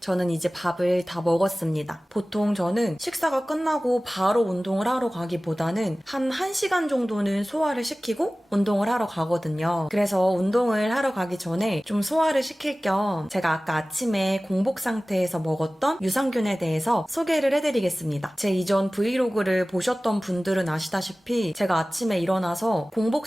저는 이제 밥을 다 먹었습니다. 보통 저는 식사가 끝나고 바로 운동을 하러 가기보다는 한 1시간 정도는 소화를 시키고 운동을 하러 가거든요. 그래서 운동을 하러 가기 전에 좀 소화를 시킬 겸 제가 아까 아침에 공복 상태에서 먹었던 유산균에 대해서 소개를 해드리겠습니다. 제 이전 브이로그를 보셨던 분들은 아시다시피 제가 아침에 일어나서 공복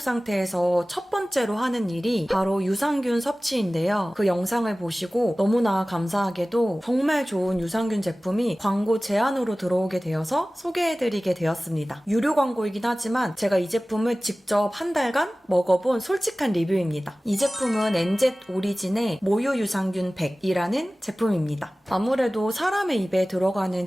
상태에서 첫 번째로 하는 일이 바로 유산균 섭취인데요. 그 영상을 보시고 너무나 감사하게도 정말 좋은 유산균 제품이 광고 제안으로 들어오게 되어서 소개해드리게 되었습니다. 유료 광고이긴 하지만 제가 이 제품을 직접 한 달간 먹어본 솔직한 리뷰입니다. 이 제품은 NZ 오리진의 모유 유산균 100이라는 제품입니다. 아무래도 사람의 입에 들어가는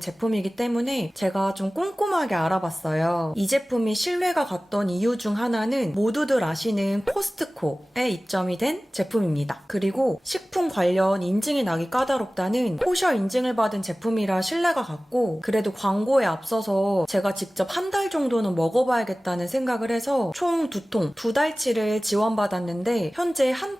제품이기 때문에 제가 좀 꼼꼼하게 알아봤어요. 이 제품이 신뢰가 갔던 이유 중 하나는 모두들 아시는 코스트코에 입점이 된 제품입니다. 그리고 식품 관련 인증이 나기 까다롭다는 포셔 인증을 받은 제품이라 신뢰가 갔고 그래도 광고에 앞서서 제가 직접 한 달 정도는 먹어봐야겠다는 생각을 해서 총 두 통, 두 달치를 지원받았는데 현재 한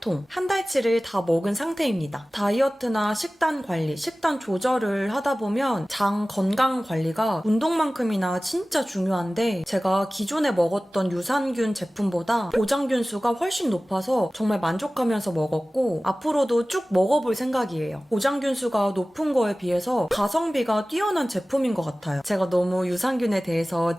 통, 한 달치를 다 먹은 상태입니다. 다이어트나 식단 관리, 식단 조절을 하다 보면 장 건강 관리가 운동만큼이나 진짜 중요한데 제가 기존에 먹었던 유산균 제품보다 보장균 수가 훨씬 높아서 정말 만족하면서 먹었고 앞으로도 쭉 먹어볼 생각이에요. 보장균 수가 높은 거에 비해서 가성비가 뛰어난 제품인 것 같아요. 제가 너무 유산균에 대해서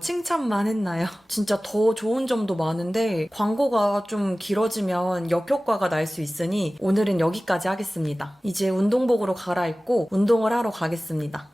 칭찬만 했나요? 진짜 더 좋은 점도 많은데 광고가 좀 길어지면 역효과가 날 수 있으니 오늘은 여기까지 하겠습니다. 이제 운동복으로 갈아입고 운동을 하러 가겠습니다.